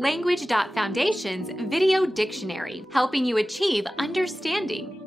Language.Foundation's Video Dictionary, helping you achieve understanding.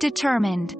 Determined.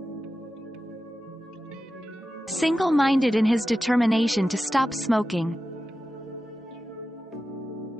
Single minded in his determination to stop smoking.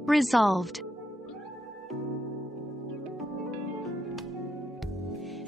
Resolved.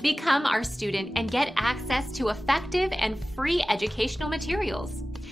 Become our student and get access to effective and free educational materials.